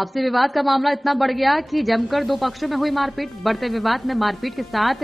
आपसी विवाद का मामला इतना बढ़ गया कि जमकर दो पक्षों में हुई मारपीट। बढ़ते विवाद में मारपीट के साथ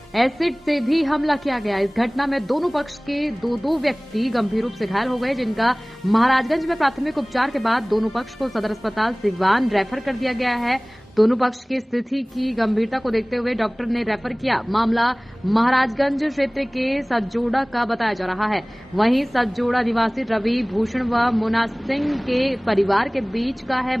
एसिड से भी हमला किया गया। इस घटना में दोनों पक्ष के दो दो व्यक्ति गंभीर रूप से घायल हो गए, जिनका महाराजगंज में प्राथमिक उपचार के बाद दोनों पक्ष को सदर अस्पताल सिवान रेफर कर दिया गया है। दोनों पक्ष की स्थिति की गंभीरता को देखते हुए डॉक्टर ने रेफर किया। मामला महाराजगंज क्षेत्र के सज्जोड़ा का बताया जा रहा है। वहीं सज्जोड़ा निवासी रवि भूषण व मुना सिंह के परिवार के बीच का है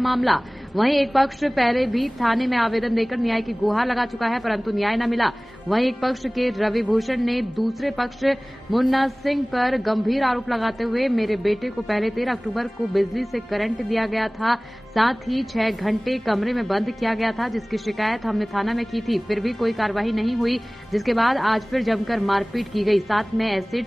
मामला। वहीं एक पक्ष पहले भी थाने में आवेदन देकर न्याय की गुहार लगा चुका है, परंतु न्याय न मिला। वहीं एक पक्ष के रवि भूषण ने दूसरे पक्ष मुन्ना सिंह पर गंभीर आरोप लगाते हुए मेरे बेटे को पहले तेरह अक्टूबर को बिजली से करंट दिया गया था, साथ ही छह घंटे कमरे में बंद किया गया था, जिसकी शिकायत हमने थाना में की थी। फिर भी कोई कार्रवाई नहीं हुई, जिसके बाद आज फिर जमकर मारपीट की गई। साथ में एसिड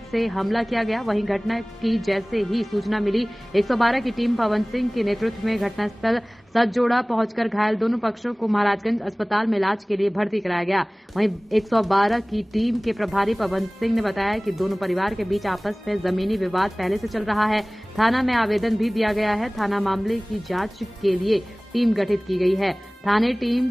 से हमला किया गया। वहीं घटना की जैसे ही सूचना मिली 112 की टीम पवन सिंह के नेतृत्व में घटनास्थल सज्जोड़ा पहुंचकर घायल दोनों पक्षों को महाराजगंज अस्पताल में इलाज के लिए भर्ती कराया गया। वहीं 112 की टीम के प्रभारी पवन सिंह ने बताया कि दोनों परिवार के बीच आपस में जमीनी विवाद पहले से चल रहा है। थाना में आवेदन भी दिया गया है। थाना मामले की जाँच के लिए टीम गठित की गई है। थाने टीम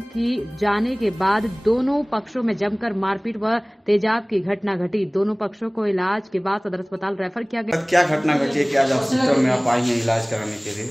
की जाने के बाद दोनों पक्षों में जमकर मारपीट व तेजाब की घटना घटी। दोनों पक्षों को इलाज के बाद सदर अस्पताल रेफर किया गया। क्या घटना घटी है? कि आज हॉस्पिटल में आप आई हैं इलाज कराने के लिए?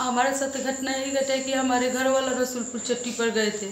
हमारे साथ घटना यही घटा कि हमारे घर वाला रसूलपुर चट्टी पर गए थे।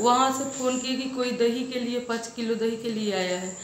वहाँ से फ़ोन किए कि कोई दही के लिए पाँच किलो दही के लिए आया है।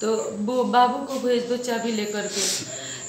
तो वो बाबू को भेज दो चाबी लेकर के।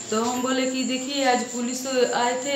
तो हम बोले कि देखिए आज पुलिस आए थे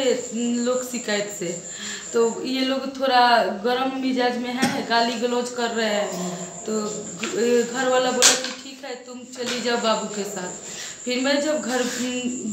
लोग शिकायत से। तो ये लोग थोड़ा गर्म मिजाज में है गाली गलौज कर रहे हैं। तो घर वाला बोला कि ठीक है तुम चली जाओ बाबू के साथ। फिर मैं जब घर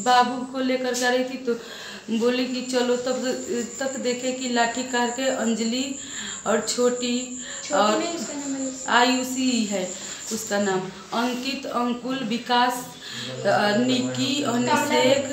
बाबू को लेकर जा रही थी तो बोली कि चलो तब तक देखे कि लाठी कार के अंजलि और छोटी और आयुषी है उसका नाम। अंकित अंकुल विकास निकी अनिषेक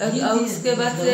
और उसके बाद से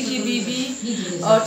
की बीबी और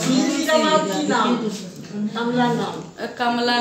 कमला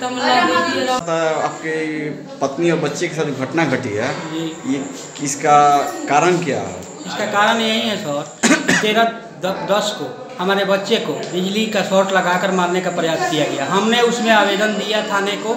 कमला देवी आपके पत्नी और बच्चे के साथ घटना घटी है। ये किसका कारण क्या है? इसका कारण यही है सर तेरह दस को हमारे बच्चे को बिजली का शॉर्ट लगाकर मारने का प्रयास किया गया। हमने उसमें आवेदन दिया थाने को।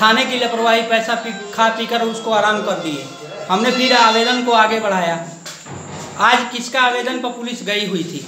थाने की लापरवाही पैसा पी खा पी कर उसको आराम कर दिए। हमने फिर आवेदन को आगे बढ़ाया। आज किसका आवेदन पर पुलिस गई हुई थी?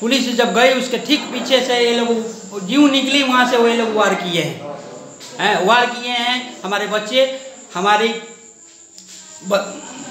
पुलिस जब गई उसके ठीक पीछे से ये लोग जीव निकली वहाँ से वो लोग वार किए हैं। है वार किए हैं हमारे बच्चे हमारी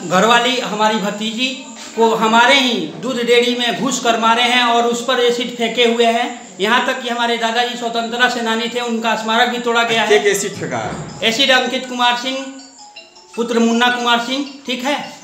घरवाली हमारी भतीजी को हमारे ही दूध डेयरी में घुस कर मारे हैं और उस पर एसिड फेंके हुए हैं। यहाँ तक कि हमारे दादाजी स्वतंत्रता सेनानी थे उनका स्मारक भी तोड़ा गया है। एसिड फेंका? एसिड अंकित कुमार सिंह पुत्र मुन्ना कुमार सिंह ठीक है?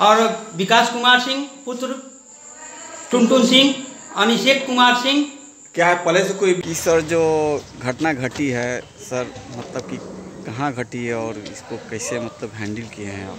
और विकास कुमार सिंह पुत्र टुनटुन सिंह अनिषेक कुमार सिंह। क्या है पहले से कोई की सर जो घटना घटी है सर मतलब कि कहाँ घटी है और इसको कैसे मतलब हैंडल किए हैं आप?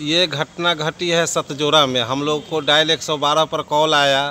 ये घटना घटी है सतजोरा में। हम लोग को डायल 112 पर कॉल आया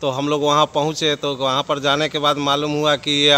तो हम लोग वहाँ पहुँचे तो वहाँ पर जाने के बाद मालूम हुआ कि ये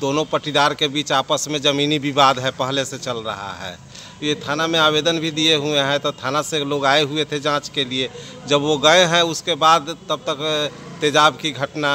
दोनों पटीदार के बीच आपस में ज़मीनी विवाद है पहले से चल रहा है। ये थाना में आवेदन भी दिए हुए हैं तो थाना से लोग आए हुए थे जाँच के लिए। जब वो गए हैं उसके बाद तब तक तेजाब की घटना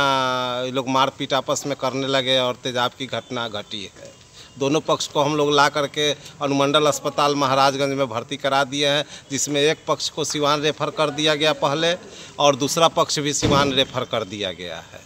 लोग मारपीट आपस में करने लगे और तेजाब की घटना घटी। है दोनों पक्ष को हम लोग ला करके अनुमंडल अस्पताल महाराजगंज में भर्ती करा दिए हैं जिसमें एक पक्ष को सिवान रेफर कर दिया गया पहले और दूसरा पक्ष भी सिवान रेफर कर दिया गया है।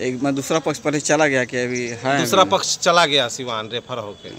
एक दूसरा पक्ष पर चला गया कि अभी है दूसरा पक्ष चला गया सिवान रेफर होकर